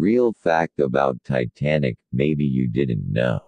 Real fact about Titanic, maybe you didn't know.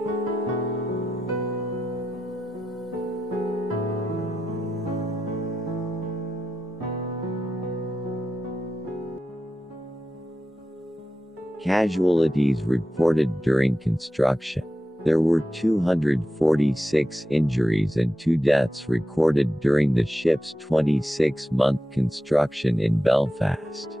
Casualties reported during construction. There were 246 injuries and two deaths recorded during the ship's 26 month construction in Belfast.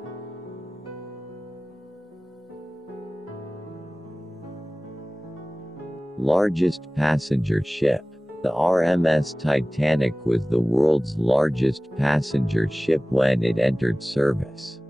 Largest passenger ship. The RMS Titanic was the world's largest passenger ship when it entered service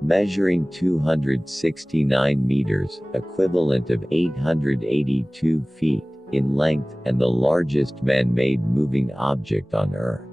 measuring 269 meters, equivalent of 882 feet, in length, and the largest man-made moving object on Earth.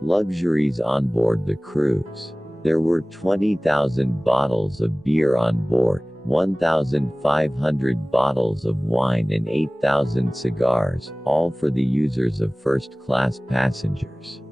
Luxuries on board the cruise. There were 20,000 bottles of beer on board, 1,500 bottles of wine and 8,000 cigars, all for the users of first-class passengers.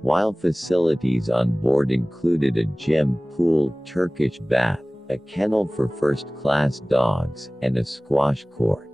While facilities on board included a gym, pool, Turkish bath, a kennel for first-class dogs, and a squash court.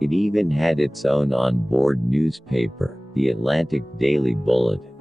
It even had its own on-board newspaper, the Atlantic Daily Bulletin.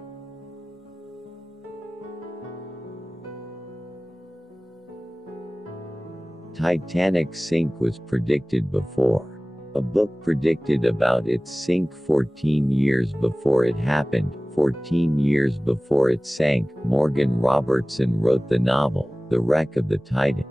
Titanic sink was predicted before. A book predicted about its sink 14 years before it happened, 14 years before it sank. Morgan Robertson wrote the novel, The Wreck of the Titan.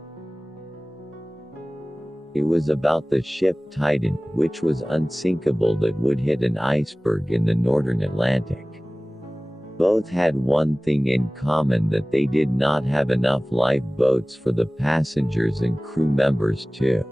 It was about the ship Titan, which was unsinkable that would hit an iceberg in the northern Atlantic. Both had one thing in common that they did not have enough lifeboats for the passengers and crew members too.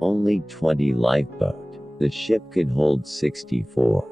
Only 20 lifeboat. The ship could hold 64.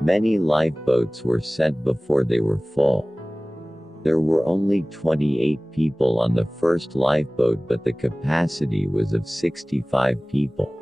Many lifeboats were sent before they were full. There were only 28 people on the first lifeboat but the capacity was of 65 people.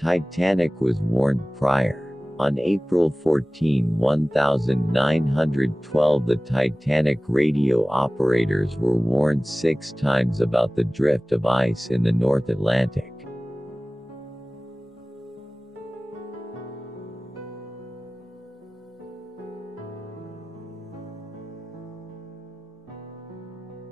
Titanic was warned prior. On April 14, 1912 the Titanic radio operators were warned six times about the drift of ice in the North Atlantic.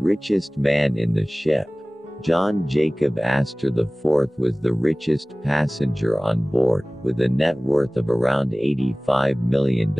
Richest man in the ship. John Jacob Astor IV was the richest passenger on board, with a net worth of around $85 million.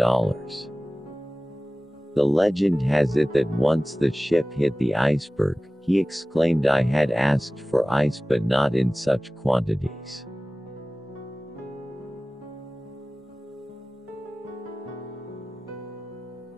The legend has it that once the ship hit the iceberg, he exclaimed I had asked for ice but not in such quantities.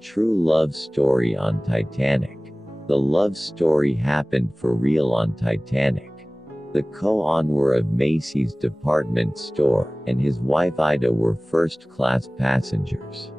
True love story on Titanic the love story happened for real on Titanic. The co-owner of Macy's department store and his wife Ida were first-class passengers.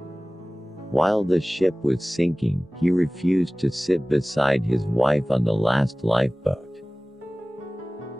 While the ship was sinking, he refused to sit beside his wife on the last lifeboat.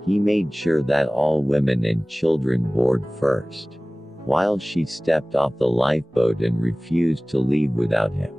He made sure that all women and children board first. While she stepped off the lifeboat and refused to leave without him.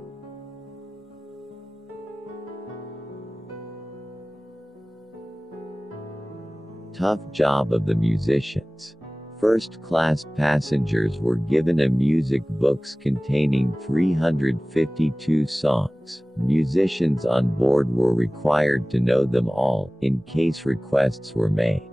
Tough job of the musicians. First class passengers were given a music books containing 352 songs. Musicians on board were required to know them all, in case requests were made.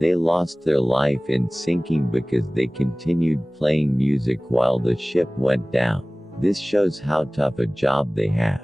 They lost their life in sinking because they continued playing music while the ship went down. This shows how tough a job they have.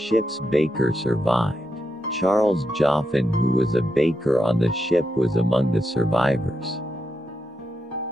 ship's baker survived. Charles Joughin who was a baker on the ship was among the survivors.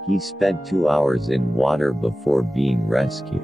He spent two hours in water before being rescued.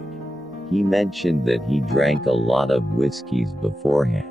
He mentioned that he drank a lot of whiskeys beforehand.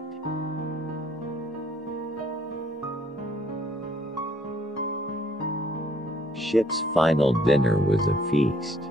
Ship's final dinner was a feast.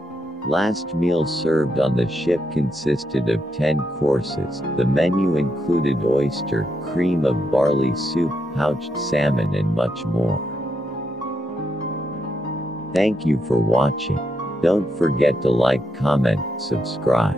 Last meal served on the ship consisted of 10 courses. The menu included oyster, cream of barley soup, poached salmon and much more. Thank you for watching. Don't forget to like, comment, subscribe,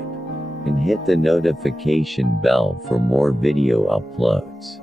and hit the notification bell for more video uploads.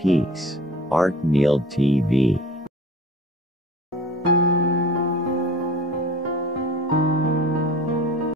Peace. ArkNiel TV